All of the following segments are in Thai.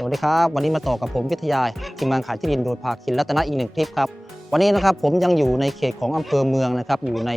สวัสดีครับ วันนี้มาต่อกับผมวิทยาทีมงานขายที่ดินโดยภาคินรัตนะอีกหนึ่งคลิปครับ วันนี้นะครับผมยังอยู่ในเขตของอำเภอเมืองนะครับ อยู่ใน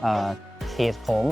เเขตของ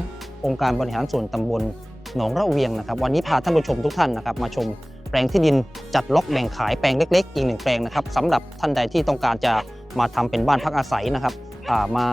องค์การบริหารส่วนตำบลหนองระเวียงนะครับ วันนี้พาท่านผู้ชมทุกท่านนะครับ มาชมแปลงที่ดินจัดล็อกแบ่งขายแปลงเล็ก ๆ อีกหนึ่งแปลงนะครับสำหรับท่านใดที่ต้องการจะมาทำเป็นบ้านพักอาศัยนะครับามา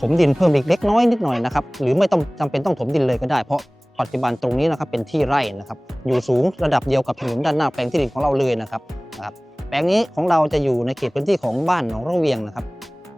ถมดินเพิ่มอีกเล็กน้อยนิดหน่อยนะครับหรือไม่ต้องจำเป็นต้องถมดินเลยก็ได้เพราะ ปัจจุบันตรงนี้นะครับเป็นที่ไร่นะครับอยู่สูงระดับเดียวกับถนนด้านหน้าแปลงที่ดินของเราเลยนะครับนะครับแปลงนี้ของเราจะอยู่ในเขตพื้นที่ของบ้านหนองระเวียงนะครับ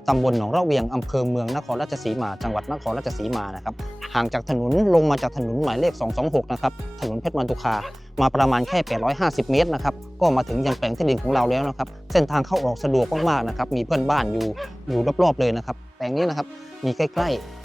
ตำบลหนองระเวียงอำเภอเมืองนครราชสีมา จังหวัดนครราชสีมานะครับห่างจากถนนลงมาจากถนนหมายเลข 226 นะครับถนนเพชรมันตุคามาประมาณแค่ 850 เมตรนะครับก็มาถึงยังแปลงที่ดินของเราแล้วนะครับ เส้นทางเข้าออกสะดวกมากๆนะครับมีเพื่อนบ้านอยู่อยู่รอบๆเลยนะครับ แปลงนี้นะครับมีใกล้ ๆ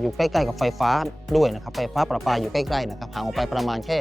อยู่ใกล้ๆกับไฟฟ้าด้วยนะครับ ไฟฟ้าประปาอยู่ใกล้ๆนะครับห่างออกไปประมาณแค่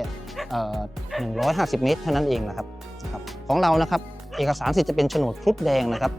เอ่อ150 เมตรเท่านั้นเองนะครับนะครับ ของเรานะครับเอกสารสิทธิ์จะเป็นโฉนดครุฑแดงนะครับ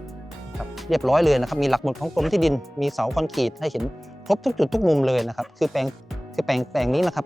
ครับ เรียบร้อยเลยนะครับ มีหลักหมุดของกรมที่ดิน มีเสาคอนกรีตให้เห็นครบทุกจุดทุกมุมเลยนะครับ คือแปลงคือแปลงแปลงนี้นะครับ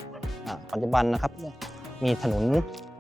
ปัจจุบันนะครับ มีถนน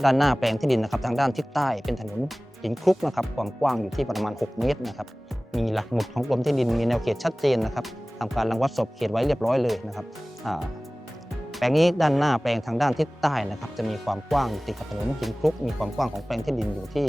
ด้านหน้าแปลงที่ดินนะครับ ทางด้านทิศใต้เป็นถนนหินคลุกนะครับ ความกว้างอยู่ที่ประมาณ 6 เมตรนะครับ มีหลักหมุดของกรมที่ดินมีแนวเขตชัดเจนนะครับทำการรังวัดศพเขตไว้เรียบร้อยเลยนะครับแปลงนี้ด้านหน้าแปลงทางด้านทิศใต้นะครับ จะมีความกว้างติดกับถนนหินคลุก มีความกว้างของแปลงที่ดินอยู่ที่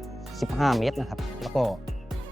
15 เมตรนะครับ แล้วก็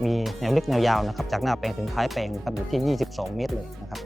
มีแนวลึกแนวยาวนะครับ จากหน้าแปลงถึงท้ายแปลงนะครับอยู่ที่ 22 เมตรเลยนะครับ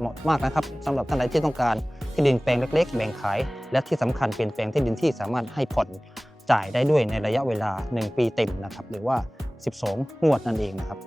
เหมาะมากนะครับสำหรับท่านใดที่ต้องการที่ดินแปลงเล็ก ๆ แบ่งขาย และที่สำคัญเป็นแปลงที่ดินที่สามารถให้ผ่อนจ่ายได้ด้วยในระยะเวลา 1 ปีเต็มนะครับ หรือว่า 12 งวดนั่นเองนะครับ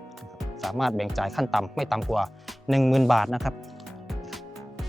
สามารถแบ่งจ่ายขั้นต่ำไม่ต่ำกว่า 10,000 บาทนะครับ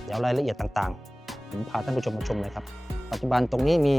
เดี๋ยวรายละเอียดต่างๆ ผมพาท่านผู้ชมมาชมเลยครับ ปัจจุบันตรงนี้มี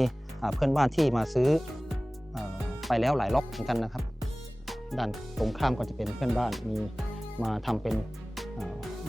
เพื่อนบ้านที่มาซื้ออไปแล้วหลายล็อกเหมือนกันนะครับ ด้านตรงข้ามก็จะเป็นเพื่อนบ้านมีมาทำเป็น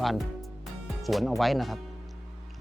บ้านสวนเอาไว้นะครับ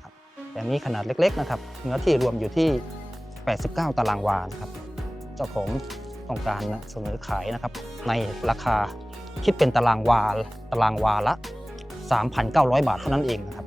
ครับแบบนี้ขนาดเล็กๆนะครับ เนื้อที่รวมอยู่ที่ 89 ตารางวานะครับ เจ้าของ ต้องการเสนอขายนะครับ ในราคาคิดเป็นตารางวาตารางวาละ 3,900 บาทเท่านั้นเองนะครับ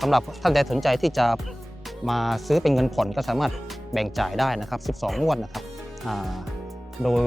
สำหรับท่านใดสนใจที่จะมาซื้อเป็นเงินผ่อนก็สามารถแบ่งจ่ายได้นะครับ 12 งวดนะครับ โดย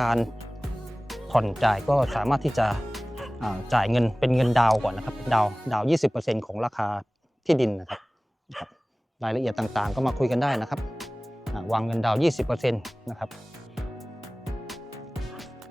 การผ่อนจ่ายก็สามารถที่จะจ่ายเงินเป็นเงินดาวก่อนนะครับ ดาวดาวน์20%ของราคาที่ดินนะครับ รายละเอียดต่างๆ ก็มาคุยกันได้นะครับ วางเงินดาวน์20%นะครับ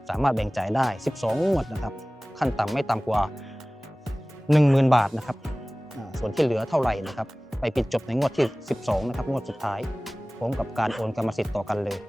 สามารถแบ่งจ่ายได้ 12 งวดนะครับ ขั้นต่ำไม่ต่ำกว่า 10,000 บาทนะครับ ส่วนที่เหลือเท่าไหร่นะครับ ไปปิดจบในงวดที่ 12 นะครับ งวดสุดท้ายพร้อมกับการโอนกรรมสิทธิ์ต่อกันเลย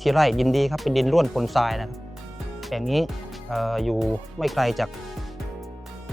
ที่ไร่ยินดีครับเป็นดินร่วนปนทรายนะครับแปลงนี้ออยู่ไม่ไกลจาก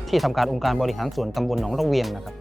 ที่ทำการองค์การบริหารส่วนตำบลหนองระเวียงนะครับ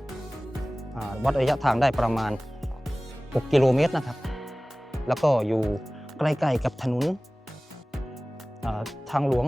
วัดระยะทางได้ประมาณ 6 กิโลเมตรนะครับ แล้วก็อยู่ใกล้ๆกับถนนทางหลวง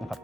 นะครับ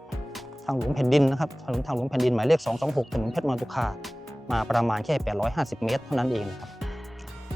ทางหลวงแผ่นดินนะครับถนนทางหลวงแผ่นดินหมายเลข 226 ถนนเพชรมาตุคามาประมาณแค่ 850 เมตร เท่านั้นเองนะครับ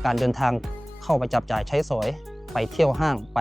การเดินทางเข้าไปจับจ่ายใช้สอย ไปเที่ยวห้างไป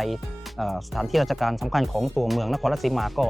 สถานที่ราชการสำคัญของตัวเมืองนครราชสีมาก็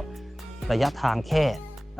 ระยะทางแค่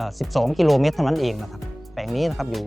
12 กิโลเมตรเท่านั้นเองนะครับ แปลงนี้นะครับอยู่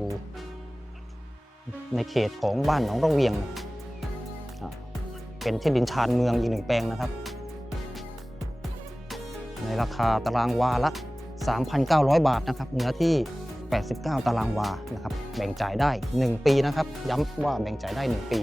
ในเขตของบ้านหนองระเวียง เป็นที่ดินชานเมืองอีกหนึ่งแปลงนะครับ ในราคาตารางวาละ 3,900 บาทนะครับเนื้อที่ 89 ตารางวานะครับ แบ่งจ่ายได้ 1 ปีนะครับ ย้ำว่าแบ่งจ่ายได้ 1 ปี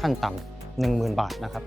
ขั้นต่ำ10,000 บาทนะครับ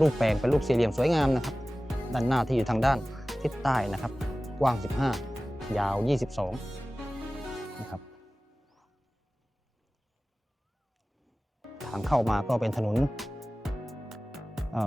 รูปแปลงเป็นรูปสี่เหลี่ยมสวยงามนะครับ ด้านหน้าที่อยู่ทางด้านทิศใต้นะครับ กว้าง 15 ยาว 22 นะครับ ทางเข้ามาก็เป็นถนน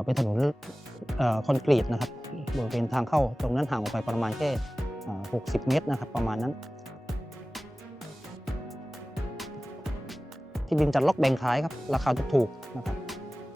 เป็นถนนคอนกรีตนะครับบริเวณทางเข้าตรงนั้นห่างออกไปประมาณแค่60 เมตรนะครับ ประมาณนั้น ที่ดินจัดล็อกแบ่งขายครับ ราคาถูกๆนะครับ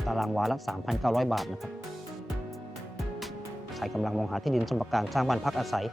ตารางวาละ 3,900 บาทนะครับใครกำลังมองหาที่ดินสำหรับการสร้างบ้านพักอาศัย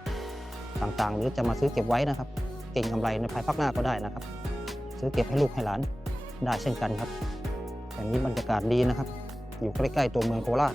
ต่างๆ หรือจะมาซื้อเก็บไว้นะครับ เก่งกำไรในภายภาคหน้าก็ได้นะครับ ซื้อเก็บให้ลูกให้หลานได้เช่นกันครับอย่างนี้บรรยากาศดีนะครับ อยู่ใกล้ๆตัวเมืองโคราช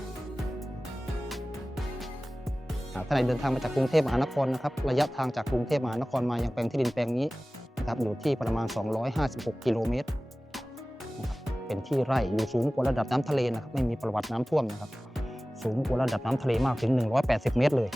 หากท่านใดเดินทางมาจากกรุงเทพมหานครนะครับ ระยะทางจากกรุงเทพมหานครมายังแปลงที่ดินแปลงนี้นะครับอยู่ที่ประมาณ 256 กิโลเมตร เป็นที่ไร่อยู่สูงกว่าระดับน้ำทะเลนะครับไม่มีประวัติน้ำท่วมนะครับ สูงกว่าระดับน้ำทะเลมากถึง 180 เมตรเลย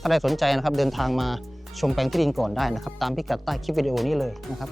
ถ้าใครสนใจนะครับเดินทางมาชมแปลงที่ดินก่อนได้นะครับ ตามพิกัดใต้คลิปวิดีโอนี้เลยนะครับ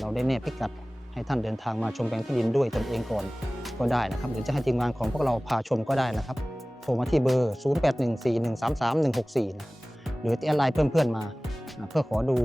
เราได้แนบพิกัดให้ท่านเดินทางมาชมแปลงที่ดินด้วยตนเองก่อนก็ได้นะครับ หรือจะให้ทีมงานของพวกเราพาชมก็ได้นะครับ โทรมาที่เบอร์ 0814133164 นะ หรือที่แอดไลน์เพิ่มเพื่อนมา เพื่อขอดู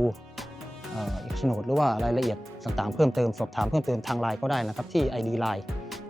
เอ่อเอกสารหรือว่ารายละเอียดต่างๆเพิ่มเติมสอบถามเพิ่มเติมทางไลน์ก็ได้นะครับ ที่ ID Line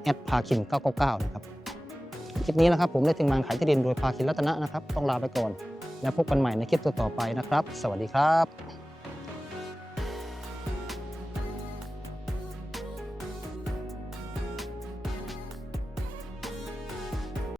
แอดพาคิน999นะครับคลิปนี้นะครับผมได้ถึงมงานขายที่ดินโดยพาคินรัตนะนะครับ ต้องลาไปก่อน แล้วพบกันใหม่ในคลิปต่อๆไปนะครับ สวัสดีครับ